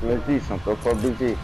Vas-y, ils sont encore pas baisés.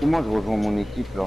Comment je rejoins mon équipe là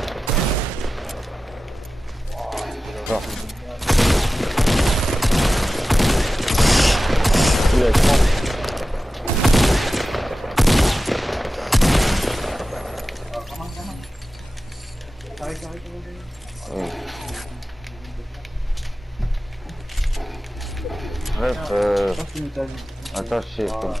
euh... Attends, je sais, comme ça.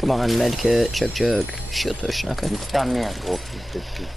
Come on, medkit, chug chug, shield push, okay. Ta mère, gros fils de pute.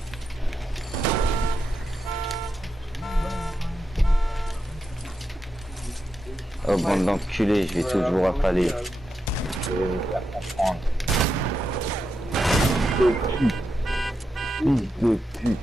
Oh, bande d'enculés, je vais toujours affaler. Je vais la comprendre. De pute. Fils de pute.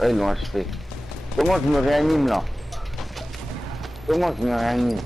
Ah, ils l'ont achevé. Comment je me réanime là Comment je me réanime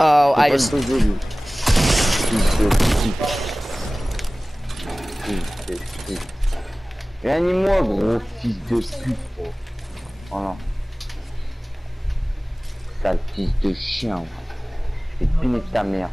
Oh, I just. Fils de pute. Fils de pute. Réanime-moi, gros fils de pute. gros. Voilà. Sale fils de chien. Te punir ta mère.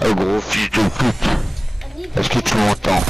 Oh gros fils de pute. Est-ce que tu m'entends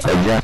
Très bien.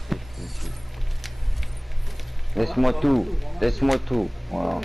Laisse-moi tout. Laisse-moi tout. Voilà.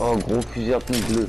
Oh gros fusil à pompe bleu.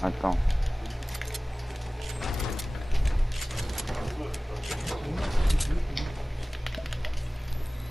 Attends.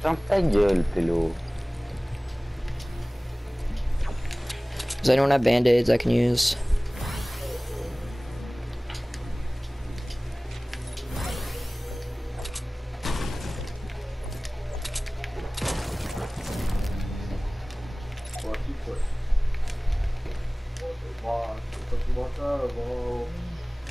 Ferme ta gueule, Pélo. Does anyone have band-aids I can use?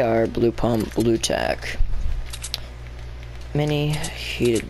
AR, blue pump, blue tack. Mini heated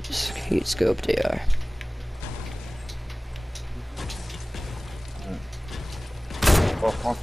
heat scoped AR.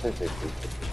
C'est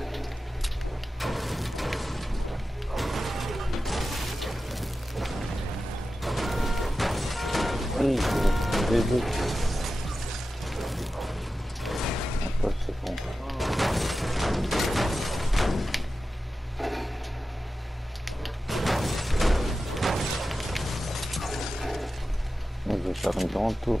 Ah, je vais faire un grand tour.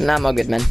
Nah, I'm all good, man.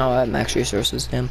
Oh, I have max resources, damn.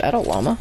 That a llama?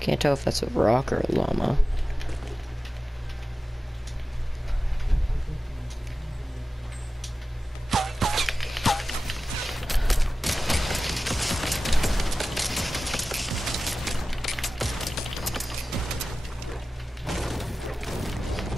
Can't tell if that's a rock or a llama.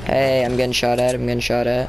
Hey, I'm getting shot at, I'm getting shot at.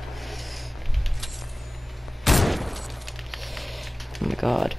Oh my god.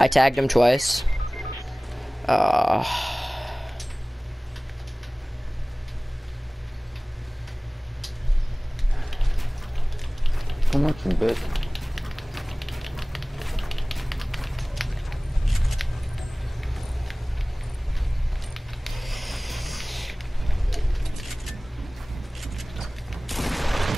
I tagged him twice. Uh, Comment tu me bêtes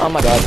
oh my god.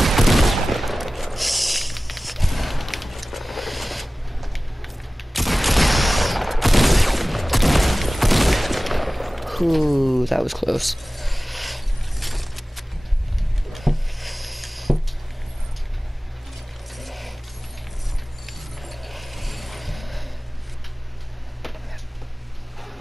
Ooh, that was close.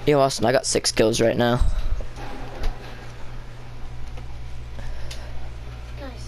Yo, Austin, I got six kills right now. Nice.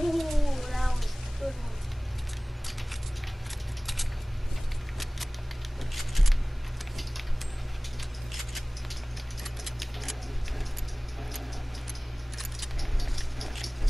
Ooh, that was a good one. Dawson,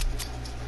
leave us alone. How's it going, small bear? Should I keep some of the minis or drop it for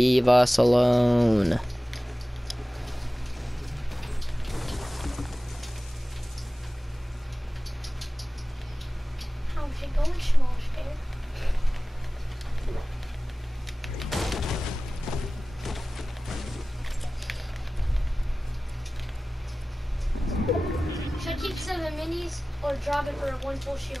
a one full shield?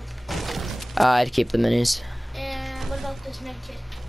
Uh, I'd keep the minis. And what about this med kit?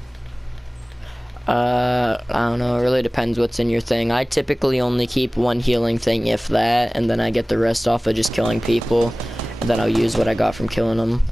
Uh, I don't know. It really depends what's in your thing. I typically only keep one healing thing, if that, and then I get the rest off of just killing people. And then I'll use what I got from killing them.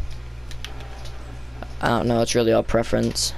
I don't know. It's really all preference.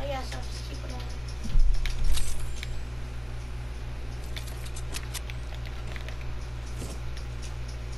I guess I'll just keep it on.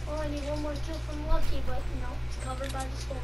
Oh, I need one more kill from Lucky, but you know, it's covered by the storm.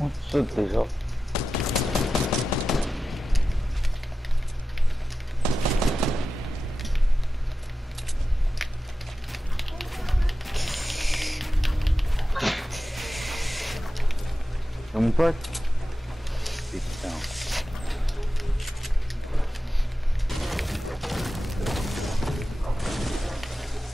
On saute déjà. C'est mon pote Putain. Avant on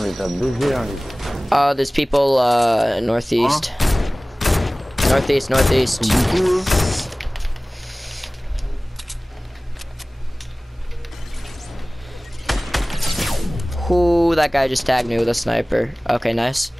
les a baisés hein, les Uh, there's people, uh, northeast. Northeast, northeast. eux. Ooh, that guy just tagged me with a sniper. Okay, nice.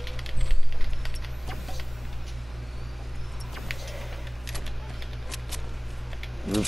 Il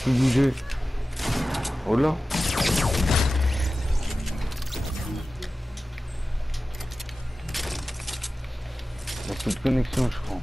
plus de connexion je crois.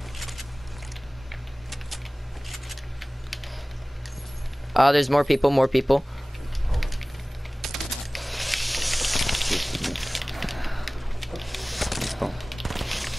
Uh, there's more people, more people.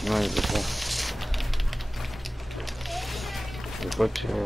Non il veut pas. Il veut pas tirer.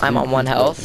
I'm on one health.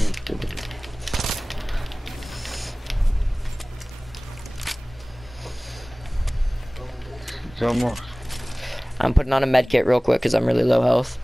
I'm putting on a med kit real quick because I'm really low health.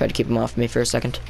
Try to keep him off me for a second.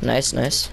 Nice, nice.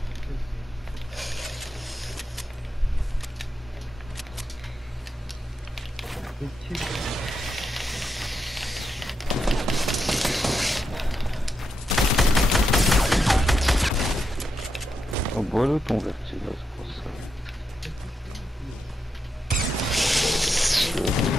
O bolo convertido as poções.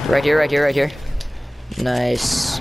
Right here, right here, right here. Nice.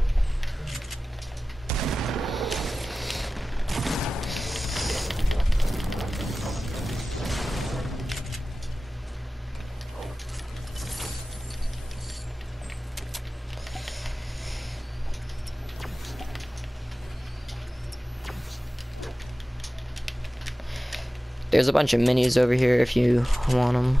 There's a bunch of minis over here if you want them.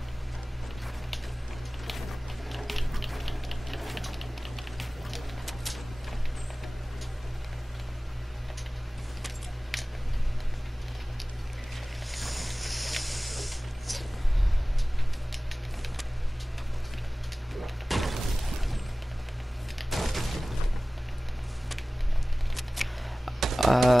Uh,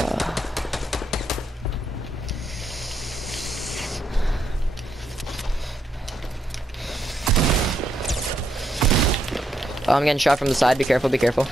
oh, I'm getting shot from the side. Be careful, be careful.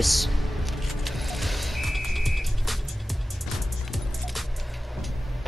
Nice.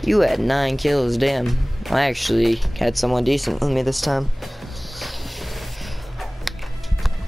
You had nine kills, damn. I actually had someone decent with me this time.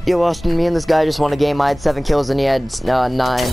Yo, Austin, me and this guy just won a game. I had seven kills and he had uh, nine.